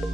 လမ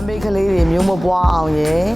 ်းဘေးကလေးတွေမျိုးမပွားအောင်ရယ်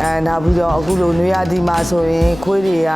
အဲနောက်ပြီးတော့အခုလိုနွေရာသီမှာဆိုရင်ခွေးတွေက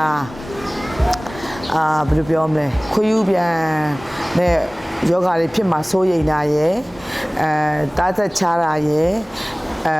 အာဘယ်လိုပြောမလဲခွေးယူပြန်နဲ့ယောဂါတွေဖြစ်မှာစိုးရိမ်တာရယ်အဲတားသက်ချတာရယ်အဲ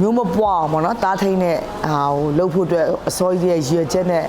မျိုးမပွားအောင်ပေါ့နော်တားထိန်တဲ့ဟာကိုလှုပ်ဖို့အတွက်အစောကြီးရဲ့ရည်ရွယ်ချက်နဲ့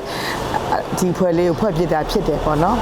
ဒီဖွဲ့လေးကိုဖွဲ့ပြစ်တာဖြစ်တယ်ပေါ့နော်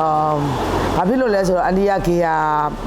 အမ် ဘာဖြစ်လို့လဲဆိုတော့အန်ဒီယာဂေယာ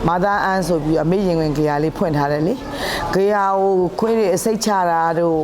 မာသာအန်ဆိုပြီးအမေရင်ဝင်ဂေယာလေးဖွင့်ထားတယ်လေဂေယာကိုခွေးတွေအစိတ်ချတာတို့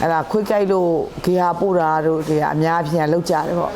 အဲ့ဒါခွေးကြိုက်လို့ဂေယာပို့တာတို့တွေကအများအပြားလောက်ကြတယ်ပေါ့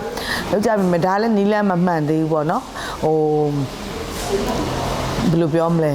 လောက်ကြပြီမဒါလည်းနီးလန်းမမှန်သေးဘူးပေါ့နော်ဟို ဘယ်လိုပြောမလဲ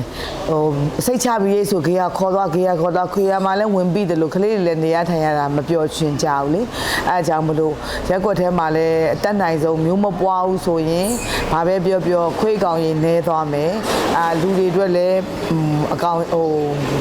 ဟိုစိတ်ချပြီးရေးဆိုခေရခေါ်သွားခေရခေါ်သွားခေရမှလည်းဝင်ပြီးတယ်လို့ကလေးတွေလည်းနေရထိုင်ရတာမပြောချင်ကြဘူးလေအဲအကြောင်းမလို့ရက်ကွက်ထဲမှာလည်းအတက်နိုင်ဆုံးမျိုးမပွားဘူးဆိုရင်ဘာပဲပြောပြောခွေးကောင်ရင်နဲသွားမယ်အာလူတွေအတွက်လည်းอืมအကောင်ဟို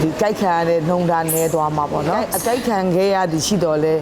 ဒီကြိုက်ခံရတဲ့နှုံတာနဲသွားမှာပေါ့နော်အကြိုက်ခံခဲ့ရသည်ရှိတော့လေ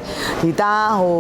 ဒီသားဟို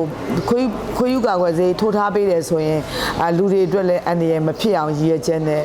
ခွေးခွေးယူကာကွယ်စေးထိုးထားပေးတယ်ဆိုရင်အာလူတွေအတွက်လည်းအန္တရာယ်မဖြစ်အောင်ရည်ရွယ်ချက်နဲ့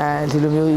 အဲဒီလိုမျိုး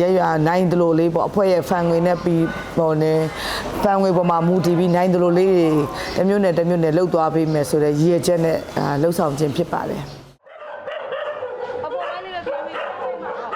ရရနိုင်တလို့လေးပေါ့အဖွဲ့ရဲ့ဖန်ငွေနဲ့ပြီးပေါ့နေဖန်ငွေပေါ်မှာမူတည်ပြီးနိုင်တလို့လေးတွေတစ်မျိုးနဲ့တစ်မျိုးနဲ့လှုပ်သွားပေးမယ်ဆိုတဲ့ရည်ရွယ်ချက်နဲ့အာလှုပ်ဆောင်ခြင်းဖြစ်ပါတယ်အပေါ်ပိုင်းလေးပဲပြောပြီး နောက်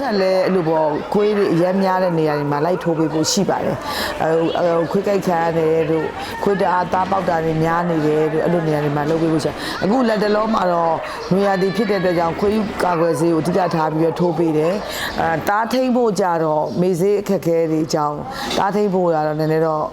ထပ်လည်းအဲ့လိုပေါ့ခွေးတွေအများများတဲ့နေရာတွေမှာလိုက်ထိုးပေးဖို့ရှိပါတယ်အဲဟိုခွေးကြိုက်ခံရတယ်တို့ခွေးတအားသားပေါက်တာတွေများနေတယ်တို့အဲ့လိုနေရာတွေမှာလုပ်ပေးဖို့ရှိတယ်အခုလက်တလုံးမှာတော့နွေရာသီဖြစ်တဲ့အတွက်ကြောင့်ခွေးကာကွယ်ဆေးကိုအဓိကထားပြီးတော့ထိုးပေးတယ်အဲတားထိန်ဖို့ကြတော့မေဆေးအခက်အခဲတွေအကြောင်းတားထိန်ဖို့ရတော့နည်းနည်းတော့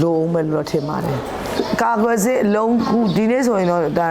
လိုအောင်ပဲလို့တော့ထင်ပါတယ်ကာကွယ်ဆေးအလုံးခုဒီနေ့ဆိုရင်တော့ဒါ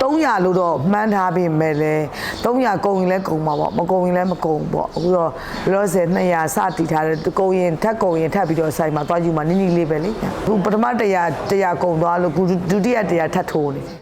300လို့တော့မှန်းထားပေမဲ့လည်း 300ကုန်ရင်လည်းကုန်မှာပေါ့မကုန်ရင်လည်းမကုန်ပေါ့အခုတော့လောဆယ်200စတည်ထားတယ်ကုန်ရင်ထပ်ကုန်ရင်ထပ်ပြီးတော့ဆိုင်မှာသွားယူမှာနိနိလေးပဲလေအခုပထမ100 100ကုန်သွားလို့ခုဒုတိယ100ထပ်ထိုးနေအဲ့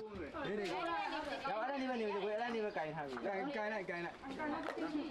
ဒါနေပဲနေပဲအဲ့ဒါနေပဲကင်ထားပြီကင်ကင်လိုက်ကင်လိုက်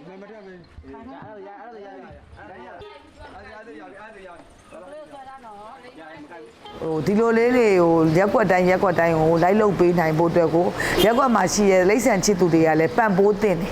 မမထွက်ဘူးအဲ့ဒါရအဲ့ဒါရအဲ့ဒါရအဲ့ဒါရ ဟိုဒီလိုလေးတွေကိုရက်ကွက်တိုင်းရက်ကွက်တိုင်းကိုလိုက်လုပ်ပေးနိုင်ဖို့အတွက်ကိုရက်ကွက်မှာရှိတဲ့လိမ့်ဆန်ချစ်သူတွေကလည်းပံ့ပိုးတင်တယ်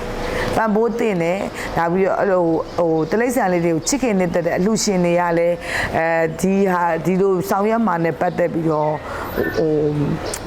ပံ့ပိုးတင်တယ်ဒါပြီးတော့အဲ့လိုဟိုတလိမ့်ဆန်လေးတွေကိုချစ်ခင်နေတဲ့အလှရှင်တွေကလည်းအဲဒီဟာဒီလိုဆောင်ရွက်မှာနဲ့ပတ်သက်ပြီးတော့ဟို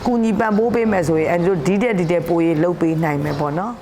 ကူညီပံ့ပိုးပေးမယ်ဆိုရင်အဲ့လိုဒီတဲ့ဒီတဲ့ပိုးရေးလုပ်ပေးနိုင်မယ်ပေါ့နော်